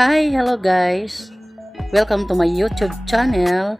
Hi, hello guys. Welcome to my YouTube channel.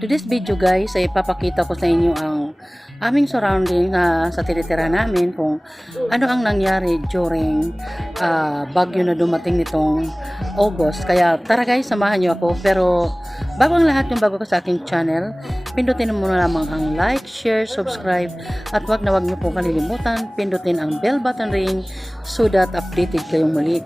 Today's video guys ay papakita ko sa inyo ang aming surrounding na sa tinitira namin kung ano ang nangyari during ah, bagyo na dumating nitong August. Kaya tara guys, samahan niyo ako. Pero bago ang lahat yung bago ko sa aking channel, pindutin mo na lamang ang like, share, subscribe at wag na wag niyo po kalilimutan pindutin ang bell button ring so that updated kayong muli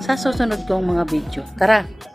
sa susunod kong mga video. Tara!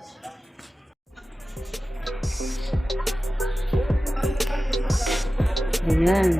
Ayan.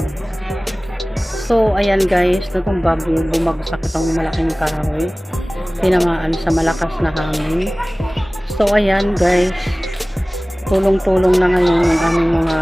So, ayan guys, itong bagyo, bumagsak itong malaking kahoy. Tinamaan sa malakas na hangin. So, ayan guys, tulong-tulong na ngayon yung aming mga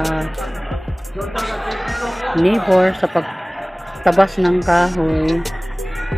neighbor sa pagtabas ng kahoy.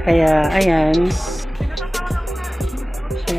Kaya, ayan. So,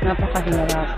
napakahirap.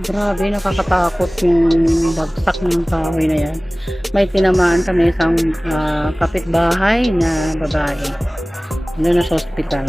Grabe, nakakatakot yung bagsak ng kahoy na yan. May tinamaan kami isang ah, kapitbahay na babae. Doon na sa ospital.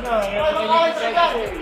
Oo, mo na ka doon.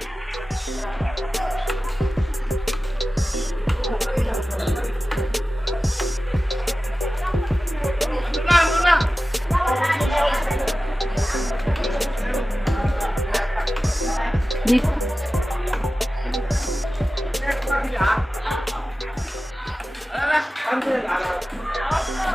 Di,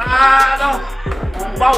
Ah, ano? Bumbaw.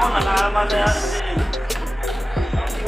Oh, nalaman na yan.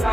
So,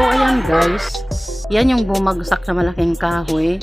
ayan guys. Yan yung bumagsak sa malaking kahoy.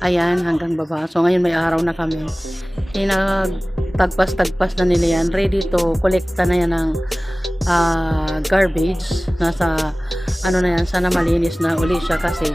Ayan, hanggang baba. So, ngayon may araw na kami. Tinagtagpas-tagpas na nila yan. Ready to kolekta na yan ng ah, garbage. Nasa, ano na yan, sana malinis na uli siya kasi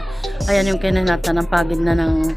ayan yung kinanata ng pagid na ng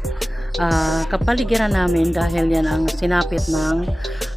ah, kapaligiran namin dahil yan ang sinapit ng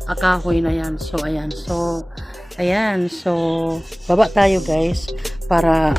ah, kahoy na yan. So, ayan. So, ayan. So, baba tayo guys para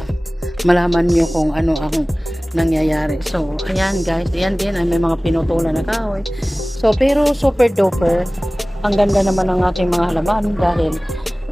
malaman nyo kung ano ang nangyayari. So, ayan guys, ayan din ay may mga pinutulan na kahoy. So, pero super duper, ang ganda naman ng ating mga halaman dahil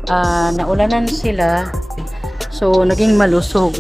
ah, naulanan sila. So, naging malusog.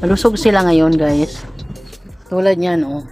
Malusog sila ngayon guys. Tulad niyan, oh.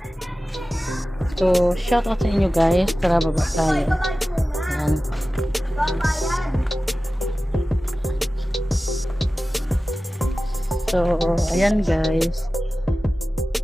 So, shout out sa inyo guys. Tara, baba tayo. Ayan. So, ayan guys.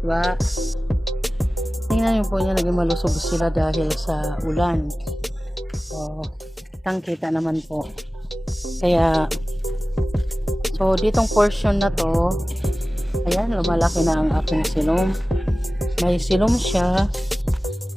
Diba? Tingnan niyo po niya, naging malusog sila dahil sa ulan. So, kitang kita naman po. Kaya, so, ditong portion na to, ayan, lumalaki na ang aking silom. May silom siya.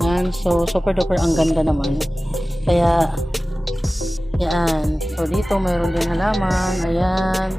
Ayan, so, super duper ang ganda naman. Kaya, yan. So, dito mayroon din halaman. Ayan.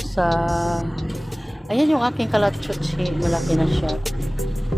Sa ayan yung aking kalatchutsi malaki na siya.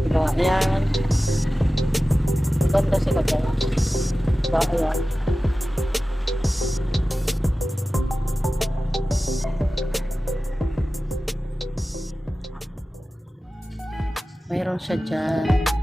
Diba? Ayan. Ganda sila guys. Diba? Ayan. Mayroon siya dyan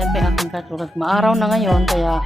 yan pa aking katulad maaraw na ngayon kaya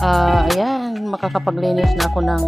ah ayan makakapaglinis na ako ng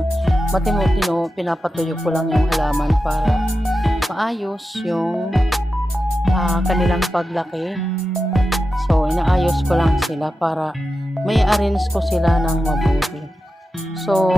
matimo-tino pinapatuyo ko lang yung halaman para maayos yung ah, kanilang paglaki. So, inaayos ko lang sila para may arrange ko sila ng mabuti. So,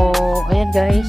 ayan guys.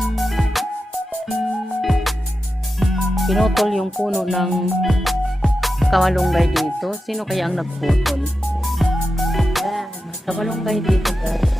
Pinutol yung puno ng kamalunggay dito. Sino kaya ang nagputol? Ayan, may kamalunggay dito guys.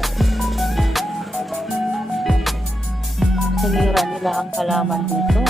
Sinira nila ang halaman dito.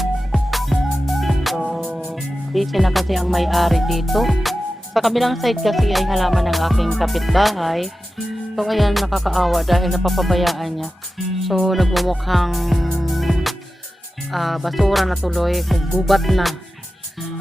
So, busy na kasi ang may-ari dito. Sa kabilang side kasi ay halaman ng aking kapitbahay. So, ayan, nakakaawa dahil napapabayaan niya. So, nagmumukhang ah, basura na tuloy, gubat na.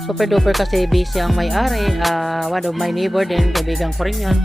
Super duper kasi busy ang may-ari. Ah, one of my neighbor din, kaibigan ko rin yun.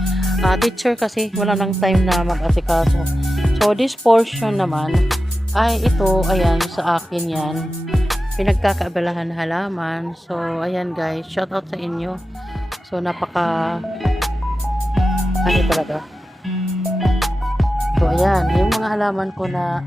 Ah, teacher kasi, wala nang time na mag-asikaso. So, this portion naman, ay ito, ayan, sa akin yan. Pinagkakaabalahan na halaman. So, ayan guys, shout out sa inyo. So, napaka, ano talaga. So, ayan, yung mga halaman ko na,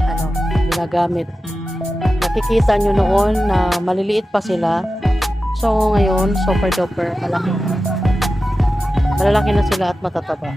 ano, ginagamit. Nakikita nyo noon na maliliit pa sila. So, ngayon, super duper, malaki na. Malalaki na sila at matataba.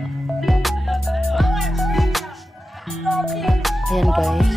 Ayan guys.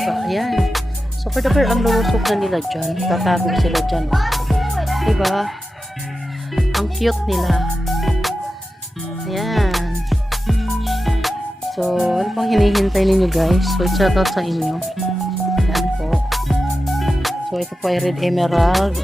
So, ayan. Super duper ang lulusok na nila dyan. Tatago sila dyan. Diba? Ang cute nila. Ayan. So, ano pang hinihintay ninyo guys? So, shout out sa inyo. So, ito po ay red emerald.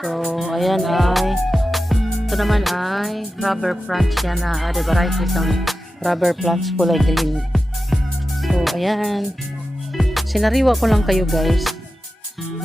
So, ayan ay ito naman ay rubber plants yan na uh, the varieties ng rubber plants kulay green. So, ayan. Sinariwa ko lang kayo guys.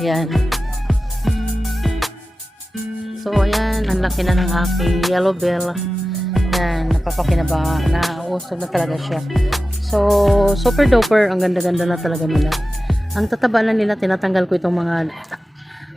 Ayan. So, ayan. Ang laki na ng aking yellow bell. Ayan. Napapakinaba. Nauusog na talaga siya. So, super duper. Ang ganda-ganda na talaga nila. Ang tataba na nila, tinatanggal ko itong mga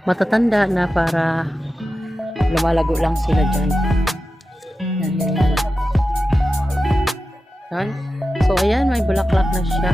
matatanda na para lumalago lang sila dyan. Yan. So, ayan, may bulaklak na siya.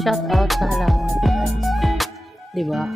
Shout out sa halaman. Diba?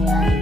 Ayan.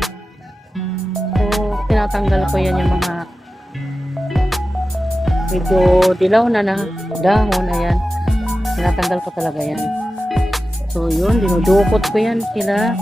So, tinatanggal ko yan yung mga medyo dilaw na na dahon. Ayan. Tinatanggal ko talaga yan. So, yun. Dinudukot ko yan sila.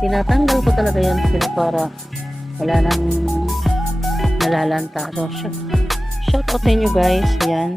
Tinatanggal ko talaga yan sila para wala nang nalalanta. So, shout, shout out sa inyo guys. Ayan.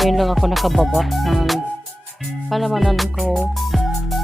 Ngayon lang ako nakababa ng palamanan ko.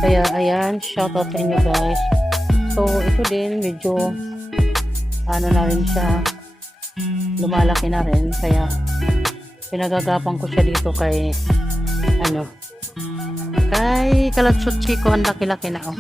Kaya, ayan, shout out sa inyo guys. So, ito din, medyo, ano na rin siya, lumalaki na rin. Kaya, pinagagapang ko siya dito kay, ano, kay Kalatsot Chico, ang laki-laki na, oh.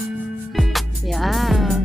Yan.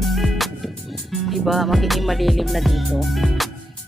Diba, magiging malilim na dito.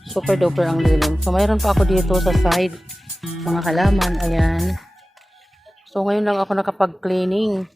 Super duper ang lilim. So, mayroon pa ako dito sa side mga halaman, ayan. So, ngayon lang ako nakapag-cleaning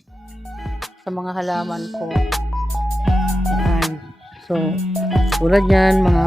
sa mga halaman ko. Ayan. So, tulad yan, mga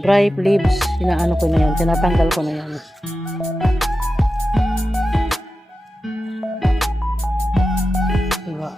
dry leaves, inaano ko na yan, tinatanggal ko na yan. Diba?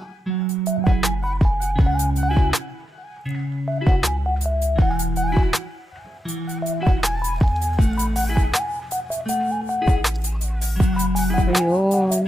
Ayun.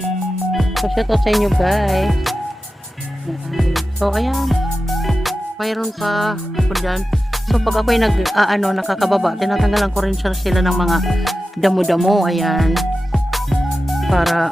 So, shout out sa inyo guys. So, ayan. Mayroon pa ako dyan. So, pag ako'y nag, ah, ano, nakakababa, tinatanggalan ko rin sila ng mga damo-damo. Ayan. Para,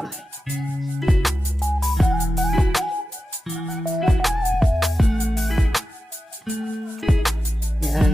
Ayan.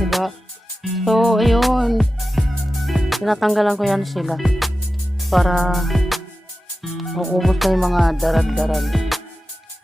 Diba? So, ayun. Tinatanggalan ko yan sila para maubos na yung mga darag-darag.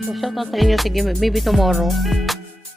So, shout out sa inyo. Sige, maybe tomorrow,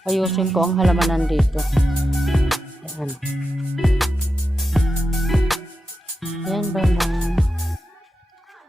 ayusin ko ang halamanan dito. Ayan. Ayan ba man.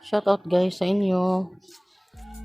Shout out guys sa inyo.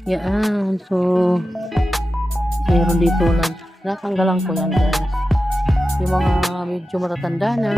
Yan. So, meron dito lang. Natanggalan ko yan guys. Yung mga medyo matatanda na.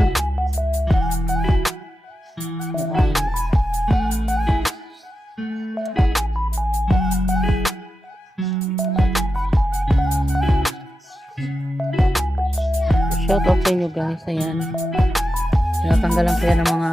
Tinatanggalan ko yan ng mga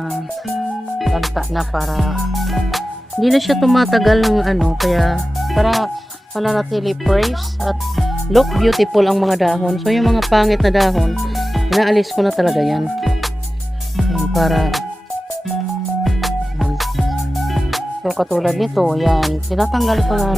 lagta na para hindi na siya tumatagal ng ano. Kaya para mananatili fresh at look beautiful ang mga dahon. So yung mga pangit na dahon, inaalis ko na talaga yan. Para. So katulad nito, yan. Tinatanggal ko na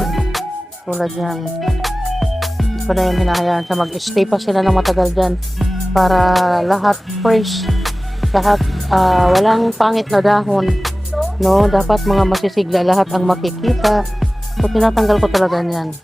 tulad yan. Ko na yung hinahayaan sa mag-stay pa sila ng matagal dyan para lahat fresh lahat ah, walang pangit na dahon no? Dapat mga masisigla lahat ang makikita. So tinatanggal ko talaga yan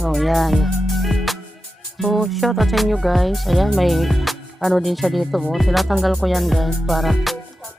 so yan. So shout out sa inyo guys. Ayan may ano din siya dito oh. Tinatanggal ko yan guys para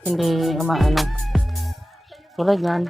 hindi maano. Tulad yan.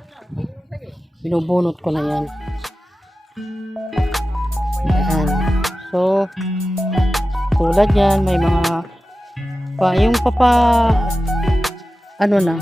Binubunot ko na yan. Ayan. So, tulad yan, may mga pa, yung papa, ano na,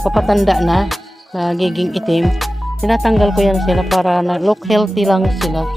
papatanda na, nagiging itim, tinatanggal ko yan sila para na look healthy lang sila.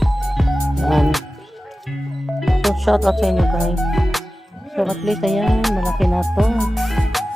Ayan. So, shout out sa inyo guys. So, at least, ayan, malaki na to.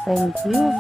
Thank you.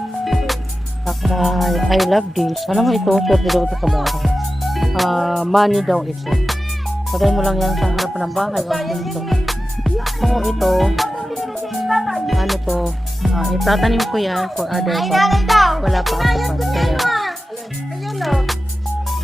Saka, I love this. Alam mo ito, swerte daw ito sa bahay. Ah, money daw ito. Lagay mo lang yan sa harap ng bahay o dito. So, ito, ano to, ah, itatanim ko yan for other purpose. Wala pa ako pa. Kaya,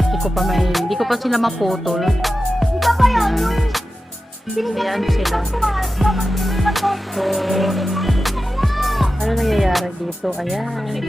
hindi ko pa may, hindi ko pa sila maputol. Ayan. Ayan sila. So, ano nangyayari dito? Ayan.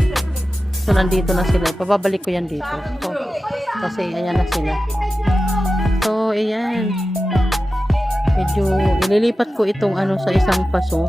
So, nandito na sila. Pababalik ko yan dito. So, kasi ayan na sila. So, ayan. Medyo ililipat ko itong ano sa isang paso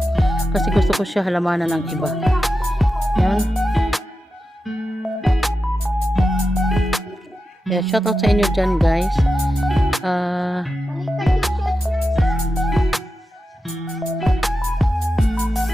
kasi gusto ko siya halamanan ng iba. Ayan. Yeah, shout out sa inyo dyan guys. Ah,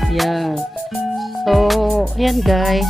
yeah. So, ayan guys.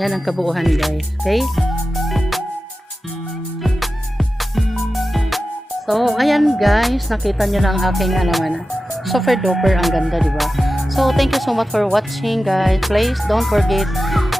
Yan ang kabuuhan guys. Okay? Ayan guys, nakita nyo na ang aking ano man. Super duper ang ganda, di ba? So, thank you so much for watching guys. Please don't forget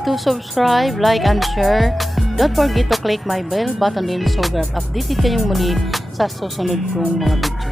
to subscribe, like, and share. Don't forget to click my bell button din so that updated kayong muli sa susunod kong mga video.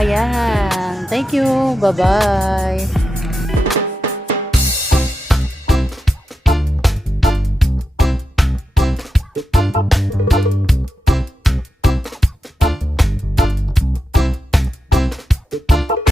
Ayan. Thank you. Bye-bye.